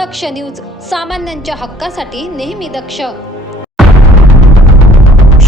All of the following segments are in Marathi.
दक्ष न्यूज सामान्यांच्या हक्कासाठी नेहमी दक्ष.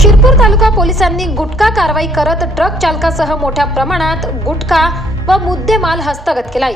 शिरपूर तालुका पोलिसांनी गुटखा कारवाई करत ट्रक चालकासह मोठ्या प्रमाणात गुटखा व मुद्देमाल हस्तगत केलाय.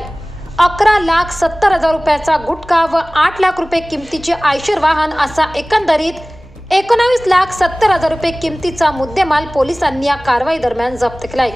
अकरा लाख सत्तर हजार रुपयाचा गुटखा व आठ लाख रुपये किमतीचे आयशर वाहन असा एकंदरीत एकोणावीस लाख सत्तर हजार रुपये किमतीचा मुद्देमाल पोलिसांनी या कारवाई दरम्यान जप्त केलाय.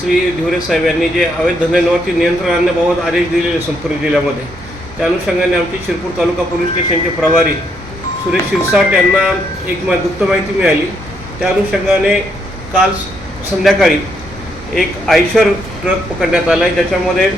श्री ढिवरे साहेब यांनी जे अवैध धंद्यांवरती नियंत्रण आणण्याबाबत आदेश दिलेले संपूर्ण जिल्ह्यामध्ये त्या अनुषंगाने आमचे शिरपूर तालुका पोलीस स्टेशनचे प्रभारी सुरेश शिरसाट यांना एक मा गुप्त माहिती मिळाली. त्या अनुषंगाने काल संध्याकाळी एक आयशर ट्रक पकडण्यात आला आहे ज्याच्यामध्ये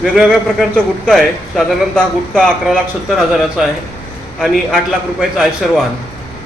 वेगवेगळ्या प्रकारचा गुटखा आहे. साधारणतः हा गुटखा अकरा लाख सत्तर हजाराचा आहे आणि आठ लाख रुपयाचं आयशर वाहन.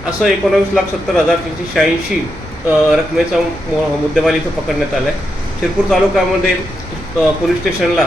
असं एकोणावीस लाख सत्तर हजार तीनशे शहाऐंशी रकमेचा मु- मुद्देमाल इथं पकडण्यात आला आहे शिरपूर तालुक्यामध्ये पोलीस स्टेशनला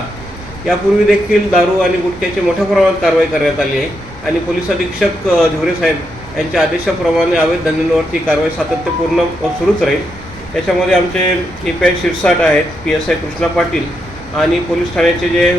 यापूर्वी देखील दारू आणि गुटख्याची मोठ्या प्रमाणात कारवाई करण्यात आली आहे. आणि पोलीस अधीक्षक झोरे साहेब यांच्या आदेशाप्रमाणे अवैध धंद्यांवरती कारवाई सातत्यपूर्ण सुरूच राहील. त्याच्यामध्ये आमचे ए पी आय शिरसाट आहेत P S I Krishna Patil आणि पोलीस ठाण्याचे जे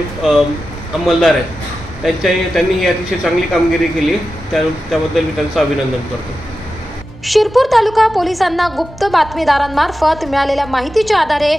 अंमलदार आहेत त्यांच्या त्यांनी ही अतिशय चांगली कामगिरी केली. त्या त्याबद्दल मी त्यांचं अभिनंदन करतो. शिरपूर तालुका पोलिसांना गुप्त बातमीदारांमार्फत मिळालेल्या माहितीच्या आधारे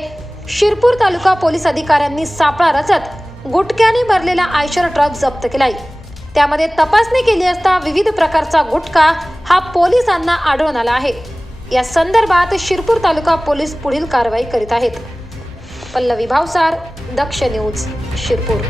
शिरपूर तालुका पोलीस अधिकाऱ्यांनी सापळा रचत गुटख्याने भरलेला आयशर ट्रक जप्त केलाय. त्यामध्ये तपासणी केली असता विविध प्रकारचा गुटखा हा पोलिसांना आढळून आला आहे. या संदर्भात शिरपूर तालुका पोलीस पुढील कारवाई करीत आहेत. पल्लवी भावसार दक्ष न्यूज शिरपूर.